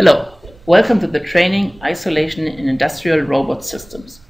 Hello, welcome to the training Isolation in Industrial Robot Systems.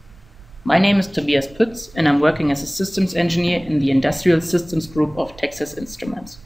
My name is Tobias Pütz and I'm working as a systems engineer in the Industrial Systems Group of Texas Instruments.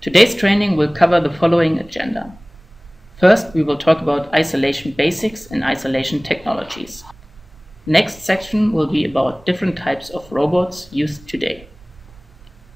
Today's training will cover the following agenda. First, we will talk about isolation basics and isolation technologies. Next section will be about different types of robots used today.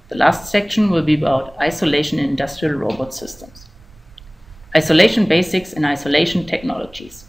The last section will be about isolation in industrial robot systems. Isolation basics and isolation technologies.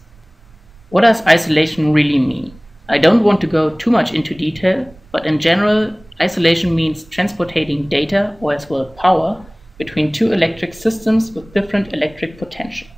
What does isolation really mean? I don't want to go too much into detail, but in general, isolation means transporting data or as well power between two electric systems with different electric potential.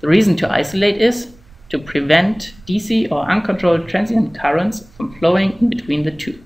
The reason to isolate is to prevent DC or uncontrolled transient currents from flowing in between the two.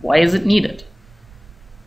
Why is it needed?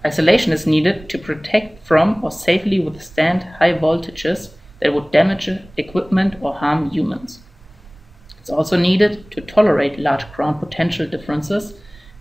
Isolation is needed to protect from or safely withstand high voltages that would damage equipment or harm humans. It's also needed to tolerate large ground potential differences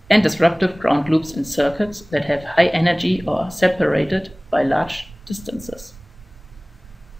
and disruptive ground loops in circuits that have high energy or are separated by large distances.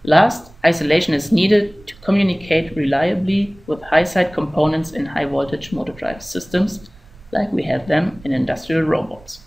Last, isolation is needed to communicate reliably with high-side components in high-voltage motor drive systems, like we have them in industrial robots.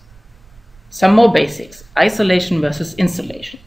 Some more basics, isolation versus insulation.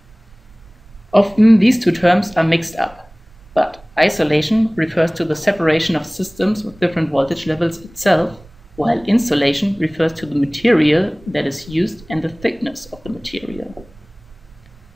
Often these two terms are mixed up, but isolation refers to the separation of systems with different voltage levels itself, while insulation refers to the material that is used and the thickness of the material.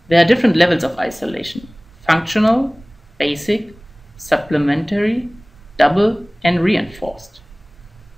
There are different levels of isolation functional, basic, supplementary, double, and reinforced.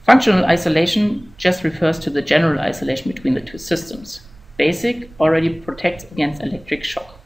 Functional isolation just refers to the general isolation between the two systems. Basic already protects against electric shock.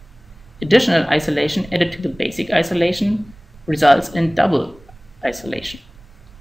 Additional isolation added to the basic isolation results in double isolation.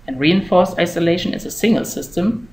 And reinforced isolation is a single system,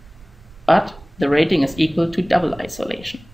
but the rating is equal to double isolation.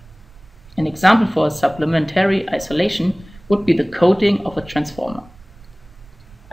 An example for a supplementary isolation would be the coating of a transformer.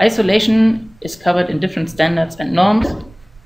Isolation is covered in different standards and norms.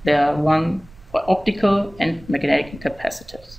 There are one for optical and magnetic capacitors.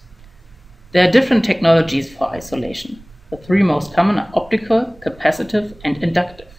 There are different technologies for isolation. The three most common are optical, capacitive, and inductive.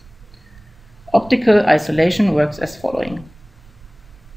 Optical isolation works as following.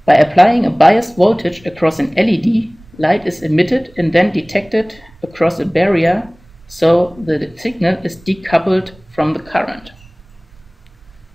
By applying a biased voltage across an LED, light is emitted and then detected across a barrier so the signal is decoupled from the current.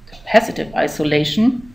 Capacitive isolation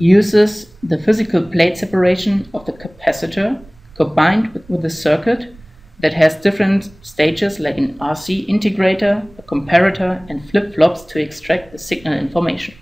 uses the physical plate separation of the capacitor combined with, with a circuit that has different stages like an RC integrator, a comparator, and flip-flops to extract the signal information.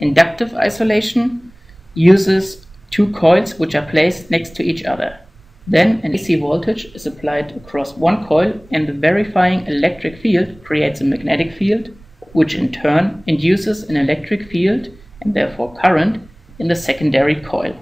Inductive isolation uses two coils which are placed next to each other. Then an AC voltage is applied across one coil and the verifying electric field creates a magnetic field, which in turn induces an electric field and therefore current in the secondary coil.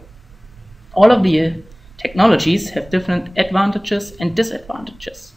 All of the uh, technologies have different advantages and disadvantages.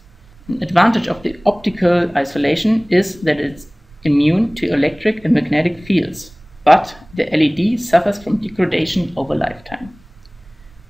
An advantage of the optical isolation is that it's immune to electric and magnetic fields, but the LED suffers from degradation over lifetime.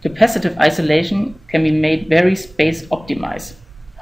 Capacitive isolation can be made very space optimized.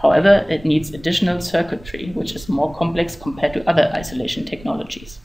However, it needs additional circuitry, which is more complex compared to other isolation technologies.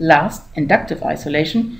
Last, inductive isolation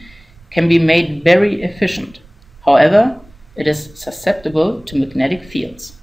can be made very efficient. However, it is susceptible to magnetic fields.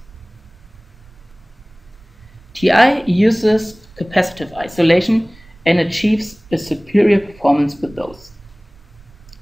TI uses capacitive isolation and achieves a superior performance with those.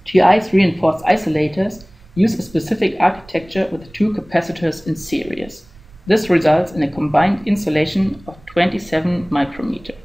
TI's reinforced isolators use a specific architecture with two capacitors in series. This results in a combined insulation of 27 micrometer.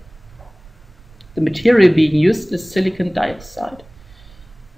The material being used is silicon dioxide.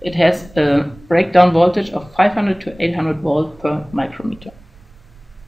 It has a breakdown voltage of 500 to 800 volt per micrometer.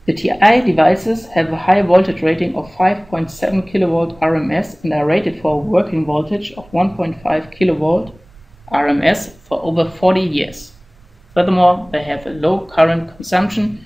The TI devices have a high voltage rating of 5.7 kV RMS and are rated for a working voltage of 1.5 kV RMS for over 40 years. Furthermore, they have a low current consumption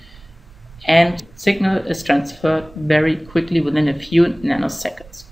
and signal is transferred very quickly within a few nanoseconds.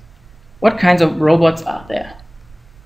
What kinds of robots are there?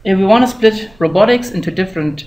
If we want to split robotics into different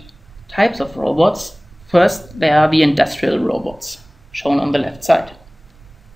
types of robots, first there are the industrial robots, shown on the left side.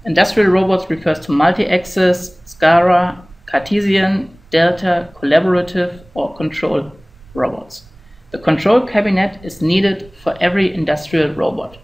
Industrial robots refers to multi-axis, SCARA, Cartesian, delta, collaborative, or control robots. The control cabinet is needed for every industrial robot.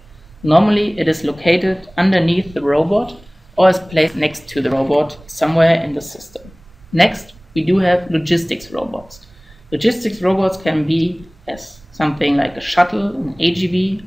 Normally it is located underneath the robot or is placed next to the robot somewhere in the system. Next, we do have logistics robots. Logistics robots can be as something like a shuttle, an AGV,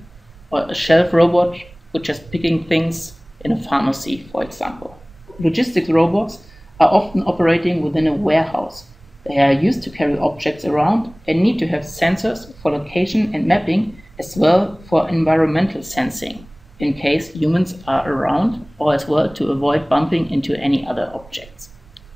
or a shelf robot, which is picking things in a pharmacy, for example. Logistics robots are often operating within a warehouse they are used to carry objects around and need to have sensors for location and mapping as well for environmental sensing in case humans are around or as well to avoid bumping into any other objects.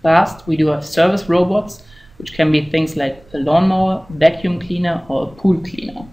Last, we do have service robots, which can be things like a lawnmower, vacuum cleaner, or a pool cleaner.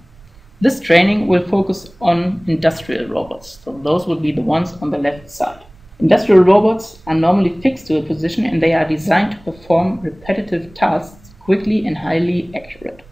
This training will focus on industrial robots, so those will be the ones on the left side. Industrial robots are normally fixed to a position and they are designed to perform repetitive tasks quickly and highly accurate.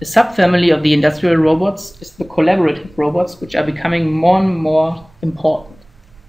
A subfamily of the industrial robots is the collaborative robots, which are becoming more and more important.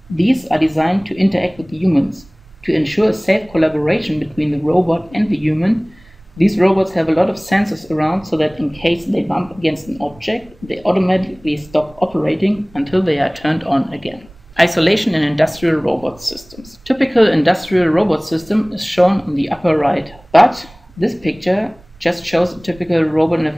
These are designed to interact with humans. To ensure a safe collaboration between the robot and the human, these robots have a lot of sensors around so that in case they bump against an object, they automatically stop operating until they are turned on again. Isolation in industrial robot systems. Typical industrial robot system is shown on the upper right, but this picture just shows a typical robot in a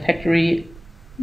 factory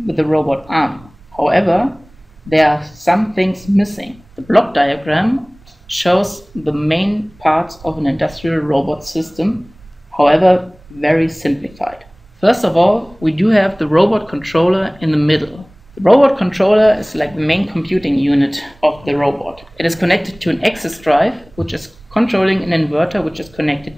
with a robot arm. However, there are some things missing. The block diagram shows the main parts of an industrial robot system, however, very simplified. First of all, we do have the robot controller in the middle. The robot controller is like the main computing unit of the robot. It is connected to an axis drive, which is controlling an inverter which is connected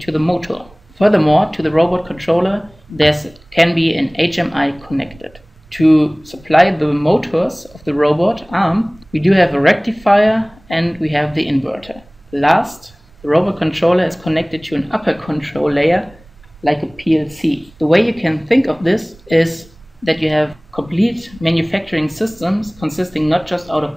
to the motor. Furthermore, to the robot controller, there can be an HMI connected. To supply the motors of the robot arm, we do have a rectifier and we have the inverter. Last, the robot controller is connected to an upper control layer like a PLC. The way you can think of this is that you have complete manufacturing systems consisting not just out of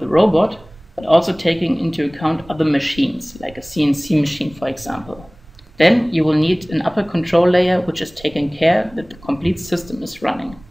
the robot, but also taking into account other machines, like a CNC machine, for example. Then you will need an upper control layer which is taking care that the complete system is running.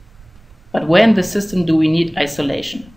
But where in the system do we need isolation?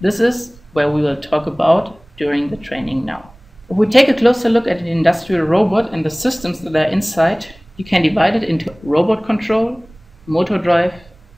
This is where we will talk about during the training now. If we take a closer look at an industrial robot and the systems that are inside, you can divide it into robot control, motor drive,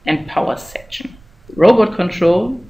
and power section. Robot control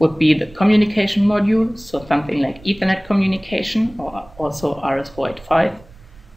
would be the communication module, so something like Ethernet communication or also RS485.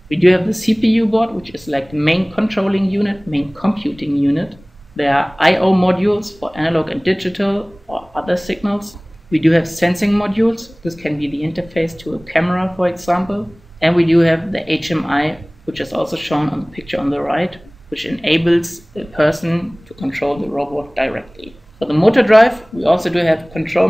We do have the CPU board, which is like the main controlling unit, main computing unit. There are I.O. modules for analog and digital or other signals. We do have sensing modules. This can be the interface to a camera, for example. And we do have the HMI, which is also shown on the picture on the right, which enables the person to control the robot directly. For the motor drive, we also do have control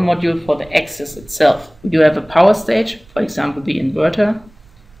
module for the axis itself. We do have a power stage, for example the inverter,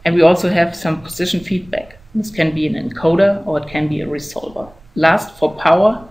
and we also have some position feedback. This can be an encoder or it can be a resolver. Last, for power,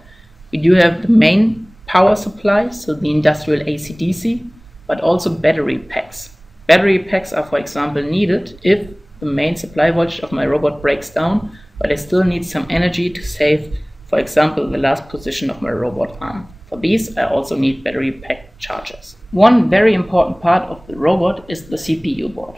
we do have the main power supply, so the industrial AC-DC, but also battery packs. Battery packs are, for example, needed if the main supply voltage of my robot breaks down but I still need some energy to save, for example, the last position of my robot arm. For these, I also need battery pack chargers. One very important part of the robot is the CPU board.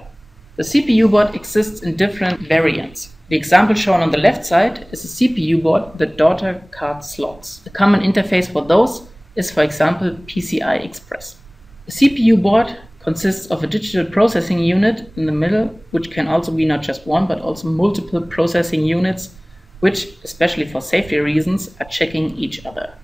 The CPU board exists in different variants. The example shown on the left side is a CPU board with daughter card slots. The common interface for those is, for example, PCI Express. The CPU board consists of a digital processing unit in the middle, which can also be not just one, but also multiple processing units, which, especially for safety reasons, are checking each other.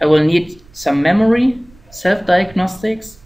I will need some memory, self-diagnostics,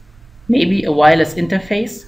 maybe a wireless interface,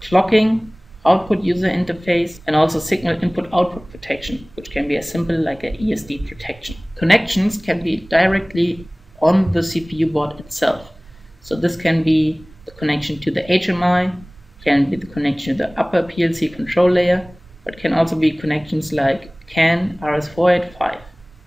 clocking, output user interface, and also signal input-output protection, which can be as simple like a ESD protection. Connections can be directly on the CPU board itself. So this can be the connection to the HMI, can be the connection to the upper PLC control layer, but can also be connections like CAN RS485.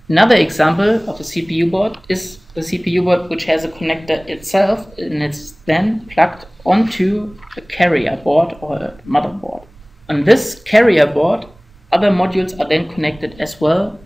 Another example of a CPU board is the CPU board which has a connector itself and it's then plugged onto a carrier board or a motherboard. On this carrier board Other modules are then connected as well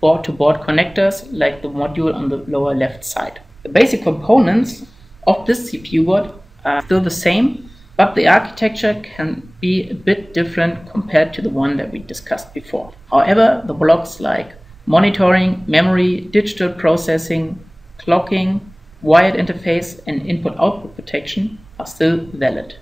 board-to-board connectors like the module on the lower left side. The basic components of this CPU board are still the same, but the architecture can be a bit different compared to the one that we discussed before. However, the blocks like monitoring, memory, digital processing, clocking, wired interface, and input-output protection are still valid.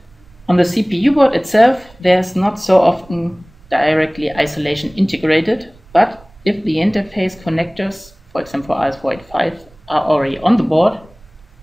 On the CPU board itself, there's not so often directly isolation integrated, but if the interface connectors, for example for RS485, are already on the board,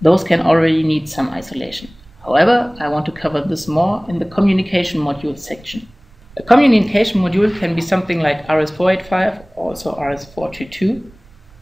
those can already need some isolation. However, I want to cover this more in the communication module section. A communication module can be something like RS485, also RS422,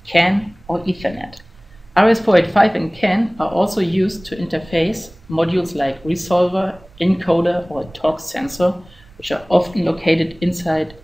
CAN, or Ethernet. RS485 and CAN are also used to interface modules like resolver, encoder, or torque sensor, which are often located inside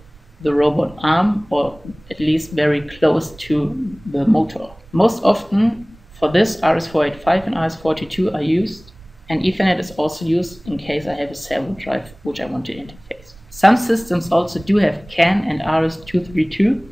the robot arm or at least very close to the motor. Most often for this RS485 and RS422 are used and Ethernet is also used in case I have a servo drive which I want to interface. Some systems also do have CAN and RS232.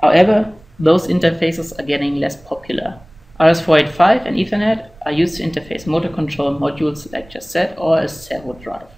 However, those interfaces are getting less popular. RS485 and Ethernet are used to interface motor control modules like just said or a servo drive.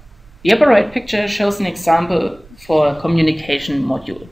The upper right picture shows an example for a communication module.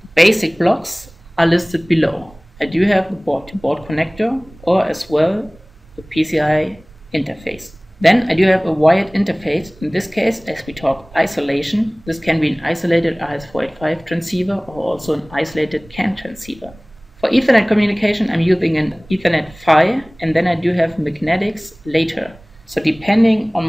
The basic blocks are listed below. I do have the board-to-board -board connector or as well the PCI interface. Then I do have a wired interface. In this case, as we talk isolation, this can be an isolated RS485 transceiver or also an isolated CAN transceiver. For Ethernet communication, I'm using an Ethernet PHY and then I do have magnetics later. So depending on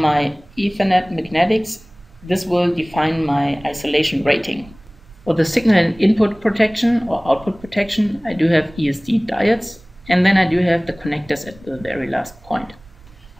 my Ethernet magnetics, this will define my isolation rating. For the signal and input protection or output protection, I do have ESD diodes, and then I do have the connectors at the very last point.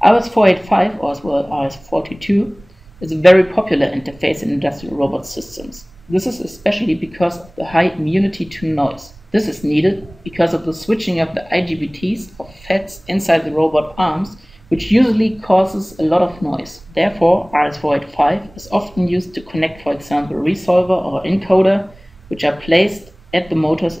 RS485 or as well RS422 is a very popular interface in industrial robot systems. This is especially because of the high immunity to noise. This is needed because of the switching of the IGBTs of FETs inside the robot arms which usually causes a lot of noise. Therefore, RS485 is often used to connect, for example, resolver or encoder, which are placed at the motors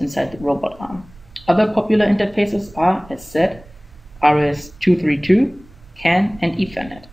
inside the robot arm. Other popular interfaces are, as said, RS232, CAN, and Ethernet.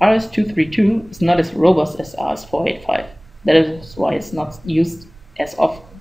RS232 is not as robust as RS485. That is why it's not used as often.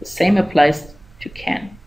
The same applies to CAN.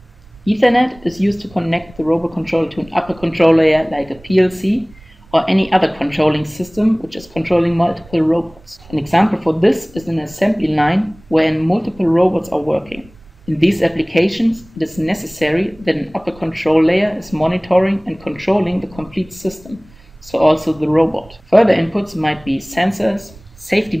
Ethernet is used to connect the robot controller to an upper control layer like a PLC or any other controlling system which is controlling multiple robots. An example for this is an assembly line wherein multiple robots are working. In these applications, it is necessary that an upper control layer is monitoring and controlling the complete system, so also the robot. Further inputs might be sensors, safety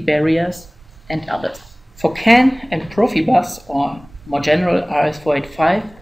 barriers, and others. For CAN and Profibus, or more general RS485,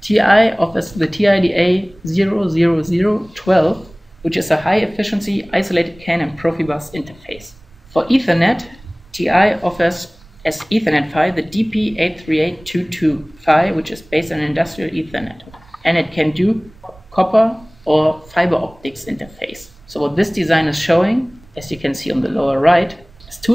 TI offers the TIDA 00012, which is a high efficiency isolated CAN and Profibus interface. For Ethernet, TI offers as Ethernet PHY the DP83822 PHY, which is based on industrial Ethernet, and it can do copper or fiber optics interface. So what this design is showing, as you can see on the lower right, two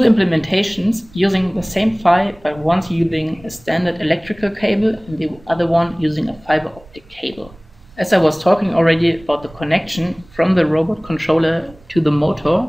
implementations using the same PHY, but one's using a standard electrical cable and the other one using a fiber optic cable. As I was talking already about the connection from the robot controller to the motor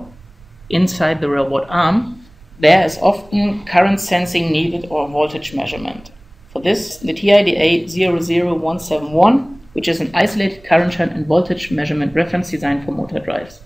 inside the robot arm, there is often current sensing needed or voltage measurement. For this, the TIDA 00171, which is an isolated current and voltage measurement reference design for motor drives.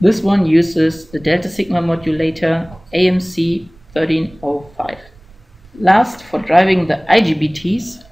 This one uses the delta sigma modulator AMC 1305. Last, for driving the IGBTs,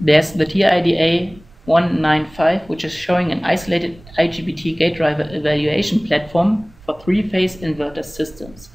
there's the TIDA 195, which is showing an isolated IGBT gate driver evaluation platform for three-phase inverter systems.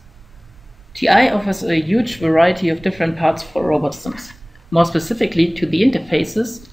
TI offers a huge variety of different parts for robot systems. More specifically to the interfaces,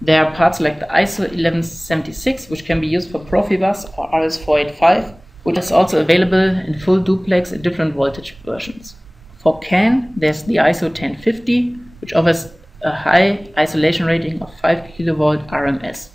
there are parts like the ISO 1176, which can be used for Profibus or RS485, which is also available in full duplex in different voltage versions. For CAN, there's the ISO 1050, which offers a high isolation rating of 5 kV RMS.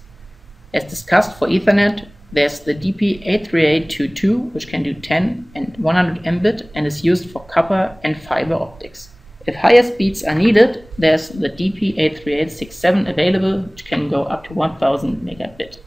As discussed for Ethernet, there's the DP83822, which can do 10 and 100 Mbit and is used for copper and fiber optics. If higher speeds are needed, there's the DP83867 available, which can go up to 1000 megabit.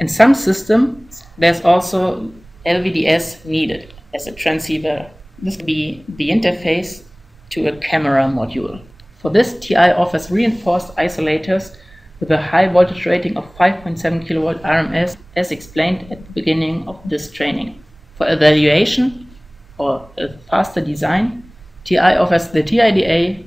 In some systems, there's also LVDS needed as a transceiver. This would be the interface to a camera module. For this, TI offers reinforced isolators with a high voltage rating of 5.7 kV RMS as explained at the beginning of this training. For evaluation or a faster design, TI offers the TIDA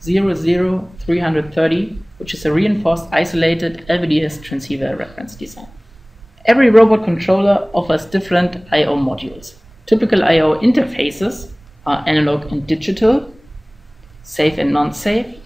00330, which is a reinforced isolated LVDS transceiver reference design. Every robot controller offers different I.O. modules. Typical I.O. interfaces are analog and digital, safe and non-safe,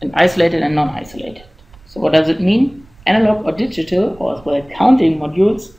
and isolated and non-isolated. So what does it mean? Analog or digital, or as well counting modules,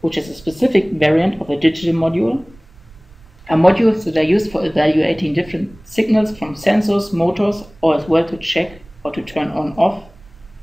which is a specific variant of a digital module, are modules that are used for evaluating different signals from sensors, motors, or as well to check or to turn on off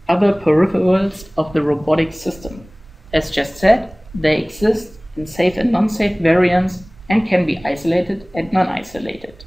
other peripherals of the robotic system. As just said, they exist in safe and non-safe variants and can be isolated and non-isolated.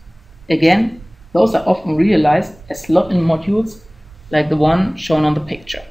Again, those are often realized as slot-in modules like the one shown on the picture.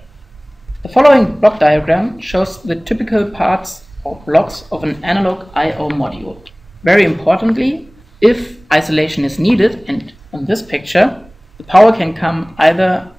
The following block diagram shows the typical parts or blocks of an analog I.O. module. Very importantly, if isolation is needed, and on this picture, the power can come either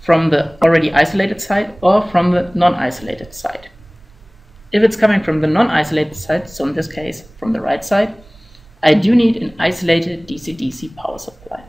from the already isolated side or from the non-isolated side. If it's coming from the non-isolated side, so in this case from the right side, I do need an isolated DC-DC power supply.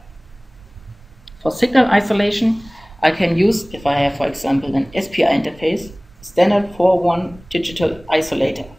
For signal isolation, I can use, if I have, for example, an SPI interface, standard 4.1 digital isolator.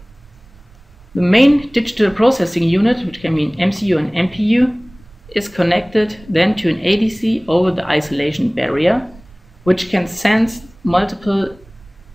The main digital processing unit, which can be an MCU and MPU, is connected then to an ADC over the isolation barrier, which can sense multiple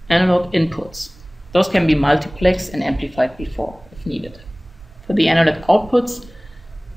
analog inputs. Those can be multiplexed and amplified before, if needed. For the analog outputs,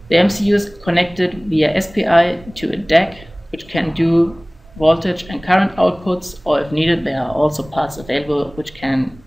the MCU is connected via SPI to a DAC, which can do voltage and current outputs, or if needed, there are also parts available which can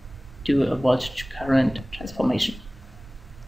do a voltage current transformation.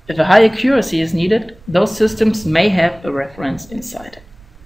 If a high accuracy is needed, those systems may have a reference inside.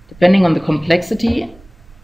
Depending on the complexity,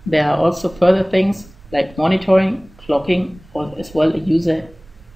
there are also further things like monitoring, clocking, or as well a user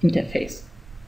interface.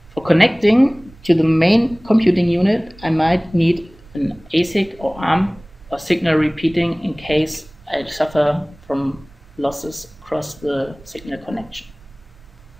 For connecting to the main computing unit, I might need an ASIC or ARM or signal repeating in case I suffer from losses across the signal connection.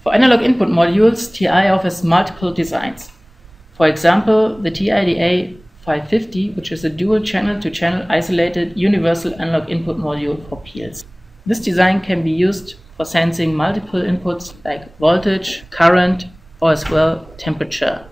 For analog input modules, TI offers multiple designs. For example, the TIDA 550, which is a dual channel to channel isolated universal analog input module for PLC. This design can be used for sensing multiple inputs like voltage, current, or as well temperature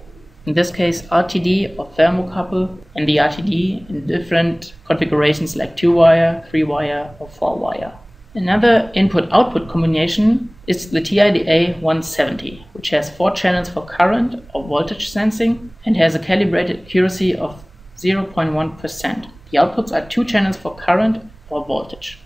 in this case RTD or thermocouple, and the RTD in different configurations like 2-wire, 3-wire or 4-wire. Another input-output combination is the TIDA 170, which has four channels for current or voltage sensing and has a calibrated accuracy of 0.1%. The outputs are two channels for current or voltage.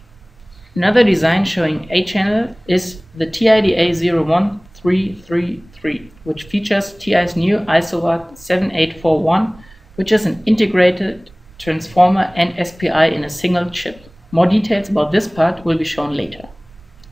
Another design showing a channel is the TIDA 01 333, which features TI's new ISOW 7841, which is an integrated transformer and SPI in a single chip. More details about this part will be shown later.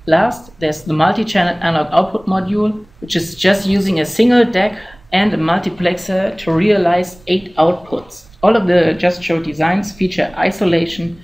Last, there's the multi-channel analog output module, which is just using a single DAC and a multiplexer to realize eight outputs. All of the just showed designs feature isolation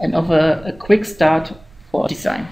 and offer a quick start for design.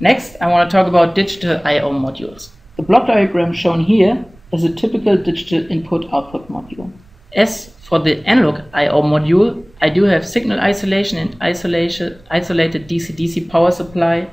Next, I want to talk about digital I.O. modules. The block diagram shown here is a typical digital input-output module. As for the analog I.O. module, I do have signal isolation and isolation, isolated DC-DC power supply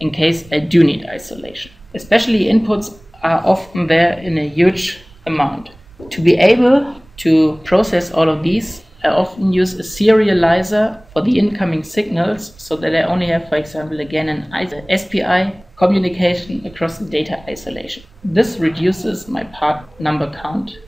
in case I do need isolation. Especially inputs are often there in a huge amount. To be able to process all of these, I often use a serializer for the incoming signals so that I only have, for example, again an SPI communication across the data isolation. This reduces my part number count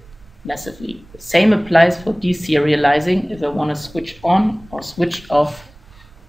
massively. The same applies for deserializing if I want to switch on or switch off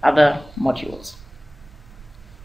other modules.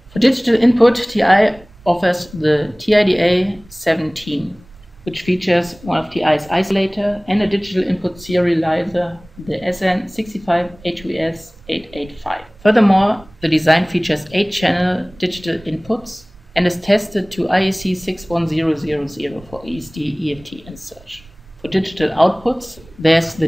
For digital input, TI offers the TIDA 17, which features one of TI's isolator and a digital input serializer, the SN65HVS885. Furthermore, the design features 8-channel digital inputs and is tested to IEC 61000 for ESD, EFT, and surge. For digital outputs, there's the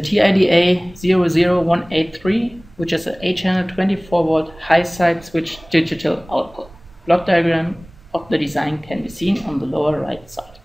TIDA 00183, which is an 8-channel 24-volt high-side switch digital output. Block diagram of the design can be seen on the lower right side.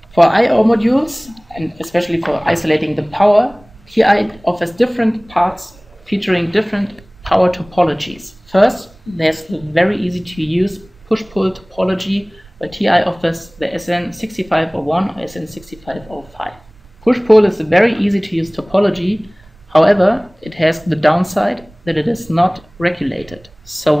For I.O. modules, and especially for isolating the power, TI offers different parts featuring different power topologies. First, there's the very easy to use push-pull topology where TI offers the SN6501 or SN6505. Push-pull is a very easy to use topology, however, it has the downside that it is not regulated. So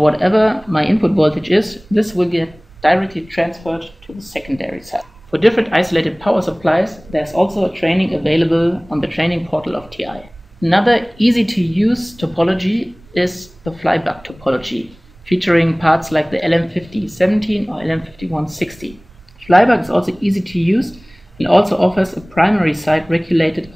whatever my input voltage is, this will get directly transferred to the secondary side. For different isolated power supplies, there's also a training available on the training portal of TI. Another easy to use topology is the Fly-Buck topology, featuring parts like the LM5017 or LM5160. Fly-Buck is also easy to use and also offers a primary side regulated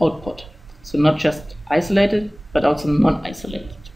output, so not just isolated but also non-isolated.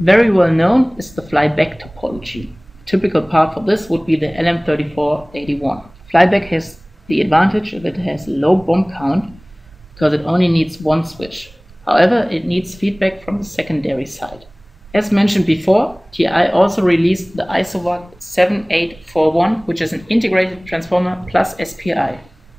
Very well known is the flyback topology. A typical part for this would be the LM3481. Flyback has the advantage of it has low BOM count because it only needs one switch. However, it needs feedback from the secondary side. As mentioned before, TI also released the ISOW 7841, which is an integrated transformer plus SPI.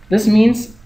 This means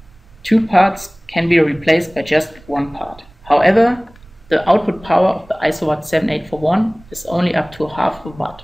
two parts can be replaced by just one part. However, the output power of the ISOW 7841 is only up to half a watt.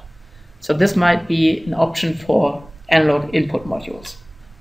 So this might be an option for analog input modules.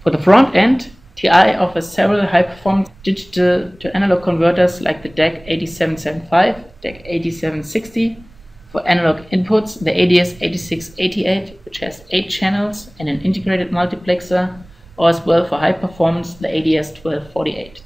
For the front end, TI offers several high-performance digital to analog converters like the DAC 8775, DAC 8760. For analog inputs, the ADS 8688, which has 8 channels and an integrated multiplexer, or as well for high performance, the ADS 1248.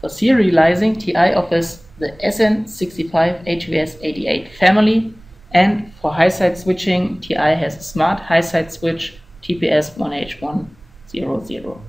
For serializing, TI offers the SN65 HVS88 family, and for high-side switching, TI has a smart high-side switch TPS1H1 zero, zero.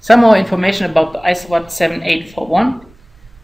Some more information about the ISOW 7841.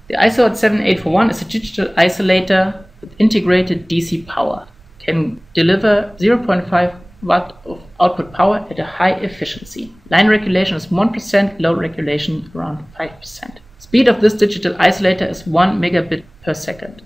The ISOW 7841 is a digital isolator with integrated DC power. Can deliver 0.5 watt of output power at a high efficiency. Line regulation is 1%, load regulation around 5%. Speed of this digital isolator is 1 megabit per second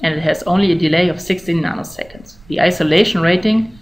and it has only a delay of 16 nanoseconds. The isolation rating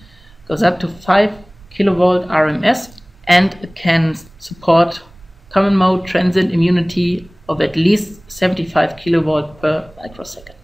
goes up to 5 kilovolt RMS and it can support common mode transient immunity of at least 75 kilovolt per microsecond.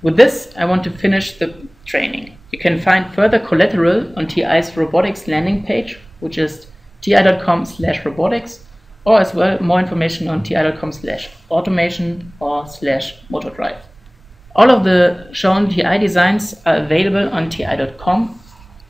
With this, I want to finish the training. You can find further collateral on TI's robotics landing page, which is ti.com slash robotics, or as well more information on ti.com slash automation or slash motordrive. All of the shown TI designs are available on ti.com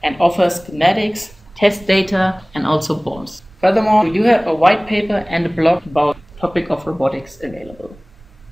and offer schematics, test data, and also BOMs. Furthermore, we do have a white paper and a blog about the topic of robotics available.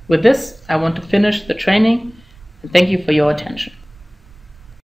With this, I want to finish the training and thank you for your attention.